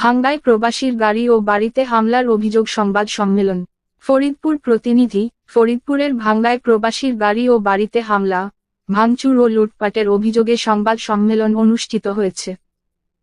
ভাঙ্গায় প্রবাসীর গাড়ি ও বাড়িতে হামলার অভিযোগ সংবাদ সম্মেলন। ফরিদপুর প্রতিনিধি, ফরিদপুরের ভাঙ্গায় প্রবাসীর গাড়ি ও বাড়িতে হামলা, ভাঙচুর ও লুটপাটের অভিযোগে সংবাদ সম্মেলন অনুষ্ঠিত হয়েছে।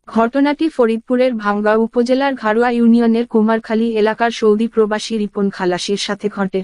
ঘটনাটি ফরিদপুরের ভাঙ্গা উপজেলার ঘাড়ুয়া ইউনিয়নের কুমারখালী এলাকার সৌদি প্রবাসী রিপন খালাসির সাথে ঘটে।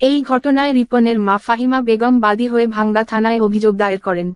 এই ঘটনায় রিপনের মা ফাহিমা বেগম বাদী হয়ে ভাঙ্গা থানায় অভিযোগ দায়ের করেন।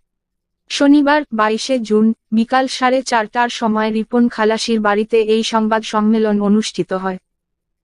শনিবার, বাইশে জুন, বিকাল সাড়ে চারটার সময় রিপন খালাসির বাড়িতে এই সংবাদ সম্মেলন অনুষ্ঠিত হয়।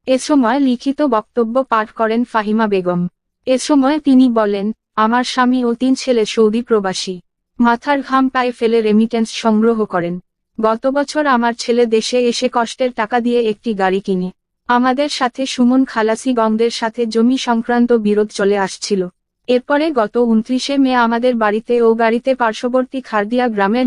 এ সময় লিখিত বক্তব্য পাঠ করেন ফাহিমা বেগম। এ সময় তিনি বলেন, আমার স্বামী ও তিন ছেলে সৌদি প্রবাসী। মাথার ঘাম পায়ে ফেলে রেমিটেন্স সংগ্রহ করেন। গত বছর আমার ছেলে দেশে এসে কষ্টের টাকা দিয়ে একটি গাড়ি কিনে। আমাদের সাথে সুমন খালাসি গঙ্গের সাথে জমি সংক্রান্ত বিরোধ চলে আসছিল। এরপরে গত উনত্রিশে মে আমাদের বাড়িতে ও গাড়িতে পার্শ্ববর্তী খারদিয়া গ্রামের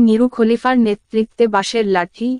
নিরু খলিফার নেতৃত্বে বাঁশের লাঠি,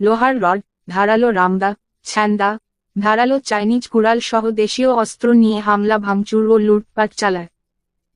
লোহার রড, ধারালো রামদা ছ্যান্দা ধারালো চাইনিজ কুড়াল সহ দেশীয় অস্ত্র নিয়ে হামলা, ভাঙচুর ও লুটপাট চালায়।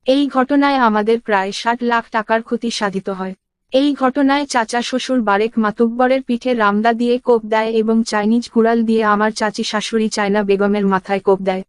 এই ঘটনায় আমাদের প্রায় ষাট লাখ টাকার ক্ষতি সাধিত হয়। এই ঘটনায় চাচা শ্বশুর বারেক মাতুব্বরের পিঠে রামদা দিয়ে কোপ দেয় এবং চাইনিজ কুড়াল দিয়ে আমার চাচি শাশুড়ি চায়না বেগমের মাথায় কোপ দেয়।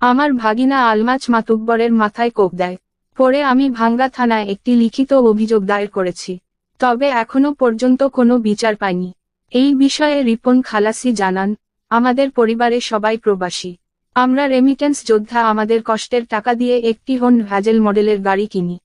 আমার ভাগিনা আলমাচ মাতুব্বরের মাথায় কোপ দেয়। পরে আমি ভাঙ্গা থানায় একটি লিখিত অভিযোগ দায়ের করেছি। তবে এখনও পর্যন্ত কোনো বিচার পাইনি। এই বিষয়ে রিপন খালাসি জানান, আমাদের পরিবারে সবাই প্রবাসী। আমরা রেমিটেন্স যোদ্ধা, আমাদের কষ্টের টাকা দিয়ে একটি হন ভ্যাজেল মডেলের গাড়ি কিনি।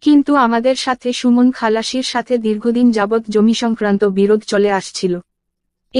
কিন্তু আমাদের সাথে সুমন খালাসির সাথে দীর্ঘদিন যাবৎ জমি সংক্রান্ত বিরোধ চলে আসছিল।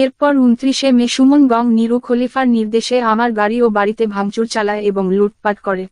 এরপর উনত্রিশে মে সুমন গং নিরু খলিফার নির্দেশে আমার গাড়ি ও বাড়িতে ভাঙচুর চালায় এবং লুটপাট করে।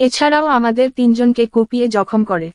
এছাড়াও আমাদের তিনজনকে কুপিয়ে জখম করে।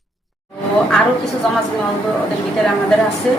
আরও কিছু জমান্ত ওদের ভিতরে আমাদের আছে।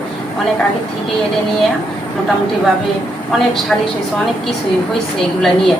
অনেক আগে থেকে এটা নিয়ে মোটামুটিভাবে অনেক সালিশ হয়েছে, অনেক কিছুই হয়েছে এগুলা নিয়ে।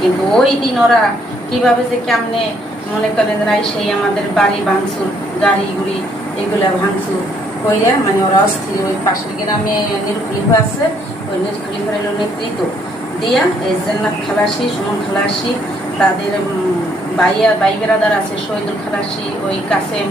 কিন্তু ওই দিন ওরা কীভাবে যে কেমনে মনে করেন রাই সেই আমাদের বাড়ি ভাঙচুর, গাড়ি, গুড়ি, এগুলা ভাঙচুর। হইয়া মানে ওরা অস্থির ওই পাশের গ্রামে নিরখলিফা আছে ওই নিরখলিফার এলো নেতৃত্ব দিয়া এই জান্নাত খালাসি সুমন খালাসি তাদের বাইয়া বাই বেরাদার আছে শহীদুল খালাসি ওই কাসেম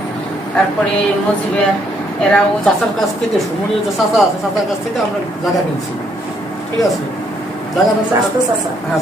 তারপরে মজিবের এরাও চাচার কাছ থেকে সুমনের যে চাচা আছে চাচার কাছ থেকে আমরা জায়গা কিনছি। ঠিক আছে? জায়গাটা স্বাস্থ্য চাচা হ্যাঁ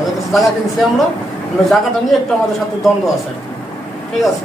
ওদের কাছে জায়গা কিনছি আমরা। জায়গাটা নিয়ে একটু আমাদের সাথে দ্বন্দ্ব আছে আর কি। ঠিক আছে?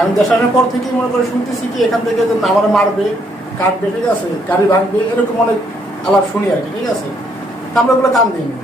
আমি দেশানোর পর থেকে মনে করে শুনতেছি কি এখান থেকে যে আমার মারবে কাটবে ঠিক আছে? গাড়ি ভাঙবে এরকম অনেক আলাপ শুনি আর কি ঠিক আছে? তা আমরা ওগুলো কান দিইনি।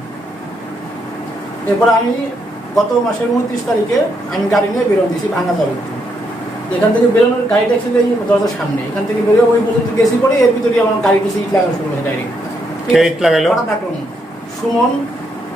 এরপর আমি গত মাসের উনত্রিশ তারিখে আমি গাড়ি নিয়ে বেরোন দিয়েছি ভাঙা যাবে এখান থেকে বেরোনোর গাড়িটা ছিল এই দরজার সামনে। এখান থেকে বেরোয় ওই পর্যন্ত গেছি পরে এর ভিতরে আমার গাড়ি কিছু ইট লাগানো শুরু হয়েছে ডাইরেক্ট ইট লাগাইলো? সুমন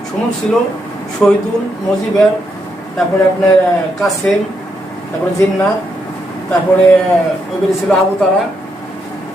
সুমন ছিল শহীদুল মজিবের তারপরে আপনার কাসেম তারপরে জিন্না তারপরে ওই ছিল আবু তারা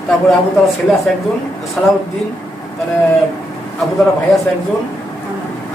তারপরে আবু তারা ছেলে আছে একজন সালাউদ্দিন তারপরে আবু তারা ভাই আছে একজন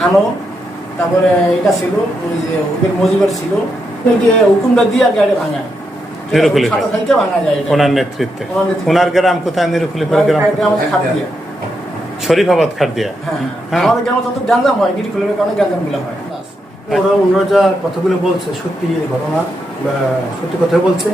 আনো তারপরে এটা ছিল ওই যে ওদের মজিবের ছিল। হুকুমটা দিয়ে গাড়ি ভাঙা যায় এটা। ওনার নেতৃত্বে। ওনার গ্রাম কোথায়? নিরুখলিফার গ্রাম। শরীফাবাদ খাট দিয়া হ্যাঁ। হ্যাঁ। আমাদের গ্রামে যত গ্যাঞ্জাম হয় গিরি কারণে গ্যাঞ্জামগুলো হয়। ওরা ওনারা যা কথাগুলো বলছে সত্যি এই ঘটনা সত্যি কথা বলছে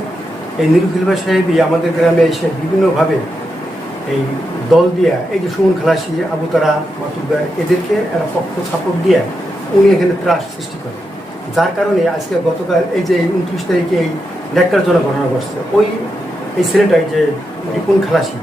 এই নিরুখিলবা সাহেবই আমাদের গ্রামে এসে বিভিন্নভাবে এই দল দিয়া এই যে সুমন খালাসি আবু তারা মাতুব্বার এদেরকে একটা পক্ষ সাপোর্ট দিয়ে উনি এখানে ত্রাস সৃষ্টি করে। যার কারণে আজকে গতকাল এই যে উনত্রিশ তারিখে এই ন্যাক্কারজনক ঘটনা ঘটছে। ওই এই ছেলেটাই যে রিপুন খালাসি।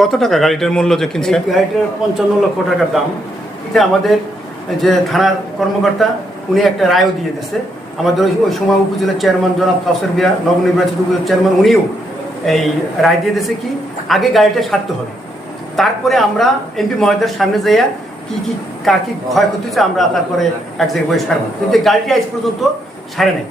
কত টাকা গাড়িটার মূল্য যে কিনছে? গাড়িটার পঞ্চান্ন লক্ষ টাকার দাম। এটা আমাদের যে থানার কর্মকর্তা উনি একটা রায়ও দিয়ে দিয়েছে। আমাদের ওই সময় উপজেলার চেয়ারম্যান জনাব কাউসার বিয়া নবনির্বাচিত উপজেলার চেয়ারম্যান, উনিও এই রায় দিয়ে দিয়েছে কি, আগে গাড়িটা সারতে হবে। তারপরে আমরা এমপি মহোদয়ের সামনে যাইয়া কি কি কার কি ক্ষয়ক্ষতি হচ্ছে আমরা তারপরে এক জায়গায় বসে সারবো। কিন্তু গাড়িটা আজ পর্যন্ত সারে নাই।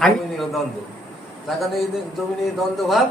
আমি দ্বন্দ্ব। টাকা নিয়ে জমি নিয়ে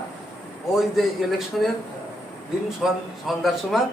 ওই যে ইলেকশনের দিন সন- সন্ধ্যার সময়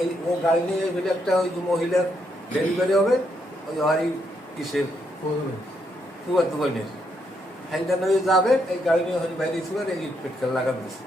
এই ও গাড়ি নিয়ে একটা ওই মহিলার ডেলিভারি হবে, ওই হরি কিসের? ফুয়ার দোকানের হ্যাংটা নিয়ে যাবে এই গাড়ি নিয়ে হরি বাইরে ছিল এই ইট পেটকাল লাগান দিছি।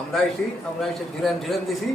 আমরা এসি আমরা এসে ফিরান ঠিরান দিছি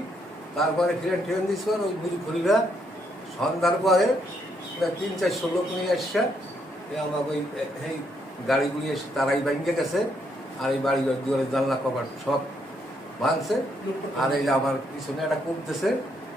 তারপরে ফিরান ঠিরান দিছি আর ওই বুড়ি খড়িরা সন্ধ্যার পরে প্রায় তিন চারশো লোক নিয়ে আসছে। এ আমাকে ওই এই গাড়িগুলি এসে তারাই ব্যাংকে গেছে আর এই বাড়ি দুয়ারে জানলা কপাট সব ভাঙছে। আর এই যে আমার পিছনে একটা কমতেছে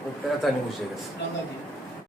ও পেরাতানি বসে গেছে।